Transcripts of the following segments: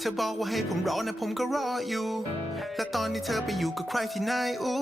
ธอบอกว่าให้ผมรอนะผมก็รออยู่ และตอนนี้เธอไปอยู่กับใครที่ไหนอู้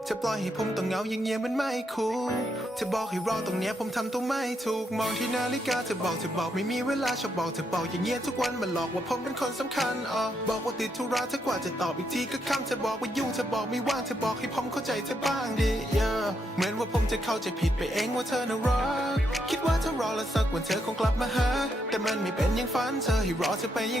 เธอปล่อยให้ผมต้องเหงาอย่างเงี้ยมันไม่คูลเธอบอกให้รอตรงเนี้ยผมทำตัวไม่ถูกมองที่นาฬิกาเธอบอกเธอบอกไม่มีเวลาชอบบอกเธอบอกอย่างเงี้ยทุกวันมันหลอกว่าผมเป็นคนสำคัญอ๋อบอกว่าติดธุระเธอกว่าจะตอบอีกทีก็ค่ำเธอบอกว่ายุ่งเธอบอกไม่ว่างเธอบอกให้ผมเข้าใจเธอบ้างดิ yeah เหมือนว่าผมจะเข้าใจผิดไปเองว่าเธอน่ารัก คิดว่าเธอรอแล้วสักวันเธอคงกลับมาหา แต่มันไม่เป็นอย่างฝันเธอให้รอเธอไปยั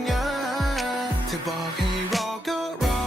งไงเธอบอกให้รอก็รอ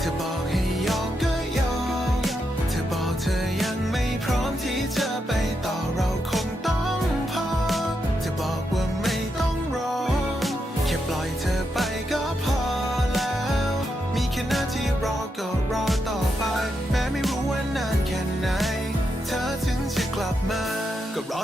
เธอบอกให้ยอมก็ยอม เธอบอกเธอยังไม่พร้อมที่จะไปต่อเราคงต้องพอ เธอบอกว่าไม่ต้องรอ แค่ปล่อยเธอไปก็พอแล้ว มีแค่หน้าที่รอก็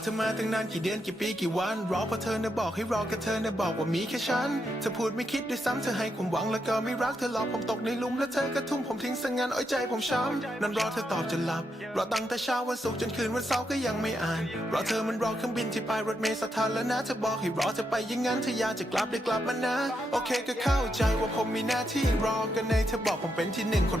เธอมาตั้งนานกี่เดือนกี่ปีกี่วัน รอเพราะเธอน่ะบอกให้รอกับเธอน่ะบอกว่ามีแค่ฉัน เธอพูดไม่คิดด้วยซ้ำเธอให้ความหวังแล้วก็ไม่รักเธอหลอกผมตกในหลุมแล้วเธอก็ทุ่มผมทิ้งสังงานอ้อยใจผมช้ำนั่นรอเธอตอบจนหลับ รอตั้งแต่เช้าวันศุกร์จนคืนวันเสาร์ก็ยังไม่อ่าน รอเธอมันรอเครื่องบินที่ไปรถเมล์สถานแล้วนะเธอบอกให้รอเธอไปอยังงั้นเธออยากจะกลับได้กลับมานะ โอเคก็เข้าใจว่าผมมีหน้าที่รอกันในเธอบอกผมเป็นที่หนึ่งคน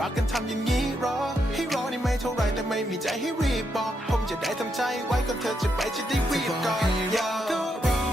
รักกันทำอย่างนี้รอ ให้รอนี่ไม่เท่าไรแต่ไม่มีใจให้รีบบอก ผมจะได้ทำใจไว้ก่อนเธอจะไปจะได้รีบก่อนอยาก็รอ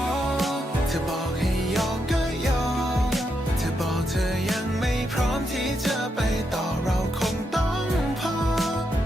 เธอบอกให้ยอมก็ยอมเธอบอกเธอยังไม่พร้อมที่จะไปต่อเราคงต้องพอ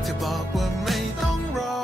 เธอบอกว่าไม่ต้องรอ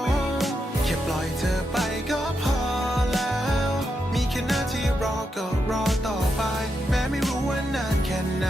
แค่ปล่อยเธอไปก็พอแล้ว มีแค่หน้าที่รอก็รอต่อไป แม้ไม่รู้ว่านานแค่ไหน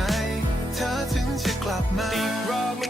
เธอถึงจะกลับมา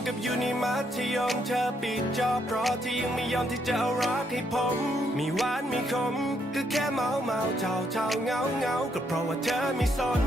กับอยู่ในมัธยมเธอปิดจอเพราะที่ยังไม่ยอมที่จะเอารักให้ผม มีหวานมีคมก็แค่เมาเมาเท่าเท่าเงาเงาก็เพราะว่าเธอไม่สน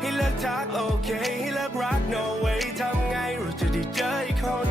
ให้เลิกทักโอเค ให้เลิกรัก no way ทำไงเราจะได้เจออีกคน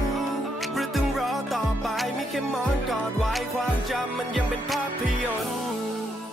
หรือต้องรอต่อไปมีแค่มอนกอดไว้ความจำมันยังเป็นภาพยนตร์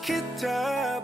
คิดเธอ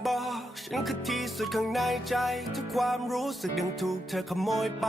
บอกฉันคือที่สุดข้างในใจทุกความรู้สึกยังถูกเธอขโมยไป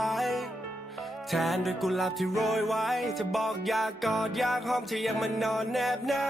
แทนด้วยกุหลาบที่โรยไว้ จะบอกอยากกอดอยากหอมเธอยังมานอนแนบหน้า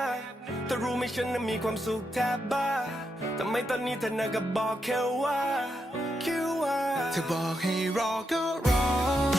แต่รู้ไหมฉันน่ะมีความสุขแทบบ้าทำไมตอนนี้เธอน่ะก็บอกแค่ว่าคิดว่าเธอบอกให้รอก็รอ